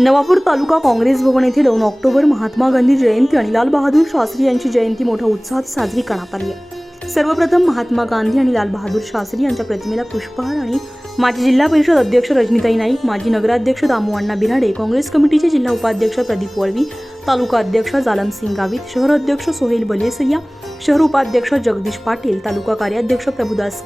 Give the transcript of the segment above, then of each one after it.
नवापूर तालुका काँग्रेस भवन येथे दोन ऑक्टोबर महात्मा गांधी जयंती आणि लाल बहादूर शास्त्री यांची जयंती मोठ्या उत्साहात साजरी करण्यात आली आहे. सर्वप्रथम महात्मा गांधी आणि लाल बहादूर शास्त्री यांच्या प्रतिमेला पुष्पहार आणि माजी जिल्हा परिषद अध्यक्ष रजनीताई नाईक माजी नगराध्यक्ष दामू अण्णा बिराडे काँग्रेस कमिटीचे जिल्हा उपाध्यक्ष प्रदीप वळवी तालुका अध्यक्ष जालम सिंग गावित शहर अध्यक्ष सोहेल बलेसय्या शहर उपाध्यक्ष जगदीश पाटील तालुका कार्याध्यक्ष प्रभुदास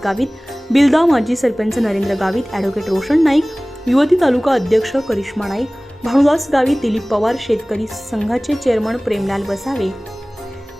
गावित बिलदा माजी सरपंच नरेंद्र गावित ॲडव्होकेट रोशन नाईक युवती तालुका अध्यक्ष करिश्मा नाईक भाऊदास गावी दिलीप पवार शेतकरी संघाचे चेअरमन प्रेमलाल बसावे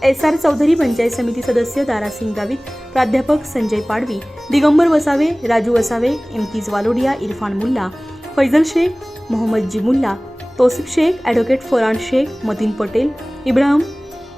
एस आर चौधरी पंचायत समिती सदस्य दारासिंग गावित प्राध्यापक संजय पाडवी दिगंबर वसावे राजू वसावे इम्तिज वालोडिया इरफान मुल्ला फैजल शेख मोहम्मद जिमुल्ला तौसिफ शेख ॲडव्होकेट फरहान शेख मतीन पटेल इब्राहिम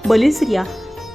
बलिसरिया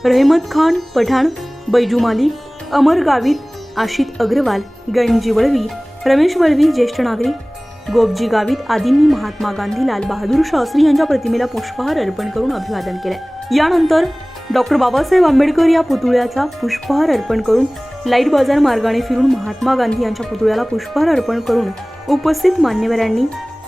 रहमत खान पठाण बैजू मालिक अमर गावित आशित अग्रवाल गणजी वळवी रमेश वळवी ज्येष्ठ नागरिक गोपजी गावित आदींनी महात्मा गांधी लालबहादूर शास्त्री यांच्या प्रतिमेला पुष्पहार अर्पण करून अभिवादन केले यानंतर डॉक्टर बाबासाहेब आंबेडकर या पुतळ्याचा पुष्पहार अर्पण करून लाइट बाजार मार्गाने फिरून महात्मा गांधी यांच्या पुतळ्याला पुष्पहार अर्पण करून उपस्थित मान्यवरांनी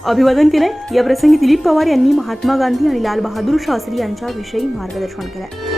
अभिवादन केले या प्रसंगी दिलीप पवार यांनी महात्मा गांधी आणि लाल बहादूर शास्त्री यांच्याविषयी मार्गदर्शन केले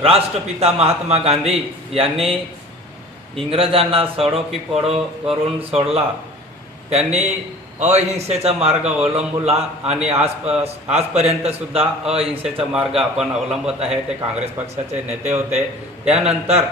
राष्ट्रपिता महात्मा गांधी यांनी इंग्रजांना सडो की पडो करून सोडला. त्यांनी अहिंसेचा मार्ग अवलंबला आणि आज आजपर्यंत सुद्धा अहिंसेचा मार्ग आपण अवलंबत आहे. ते काँग्रेस पक्षाचे नेते होते. त्यानंतर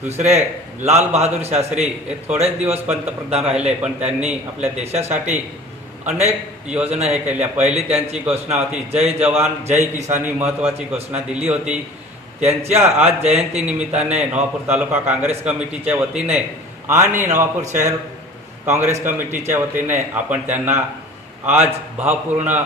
दुसरे लाल बहादूर शास्त्री हे थोडेच दिवस पंतप्रधान राहिले पण त्यांनी आपल्या देशासाठी अनेक योजना हे केल्या. पहिली त्यांची घोषणा होती जय जवान जय किसान ही महत्त्वाची घोषणा दिली होती. त्यांच्या आज जयंती निमित्ताने नवापूर तालुका काँग्रेस कमिटीच्या वतीने आणि नवापूर शहर काँग्रेस कमिटीच्या वतीने आपण त्यांना आज भावपूर्ण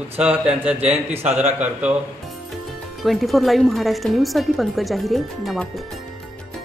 उत्सव त्यांचा जयंती साजरा करतो. ट्वेंटी फोर लाईव्ह महाराष्ट्र न्यूजसाठी पंकज आहिरे नवापूर.